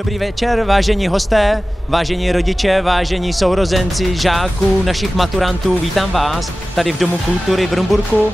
Dobrý večer, vážení hosté, vážení rodiče, vážení sourozenci, žáků, našich maturantů. Vítám vás tady v Domu kultury v Rumburku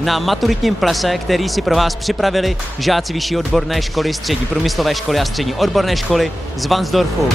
na maturitním plese, který si pro vás připravili žáci vyšší odborné školy, střední průmyslové školy a střední odborné školy z Vansdorfu.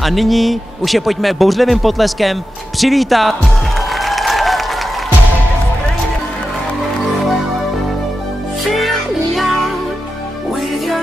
A nyní už je pojďme bouřlivým potleskem přivítat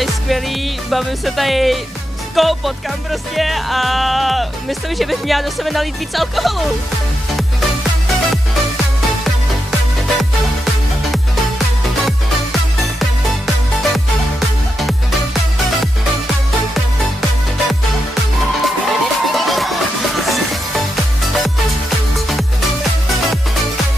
tady skvělý, bavím se tady, koho potkám prostě a myslím, že bych měla do sebe nalít víc alkoholu.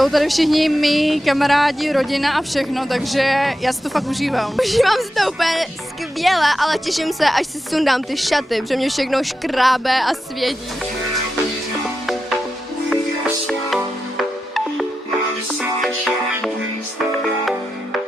Jsou tady všichni mý kamarádi, rodina a všechno, takže já si to fakt užívám. Užívám si to úplně skvěle, ale těším se, až si sundám ty šaty, protože mě všechno škrábe a svědí.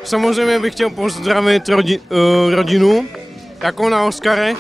Samozřejmě bych chtěl pozdravit rodi, uh, rodinu, jako na Oskarech,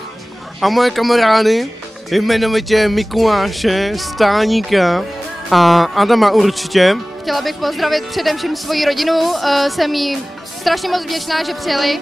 a moje kamarády, jmenovitě Mikuláše, Stáníka a Adama určitě. Chtěla bych pozdravit především svoji rodinu, eh, jsem jí strašně moc vděčná, že přijeli.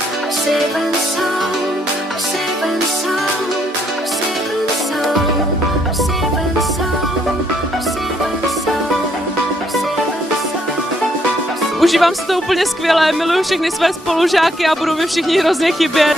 Užívám si to úplně skvěle, miluji všechny své spolužáky a budou mi všichni hrozně chybět.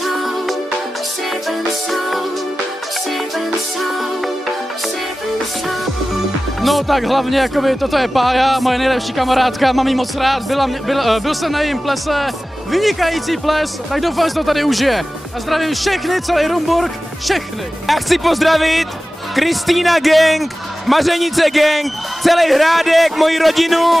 No tak hlavně jakoby toto je Pája, moje nejlepší kamarádka, mám jí moc rád, byla, mě- byl, eh, byl jsem na jejím plese, vynikající ples, tak doufám, že to tady užije. A zdravím všechny, celý Rumburg, všechny. Já chci pozdravit Kristýna Gang, Mařenice Gang, celý Hrádek, moji rodinu,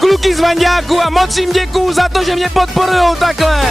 kluky z Vanďáku a moc jim děkuju za to, že mě podporujou takhle.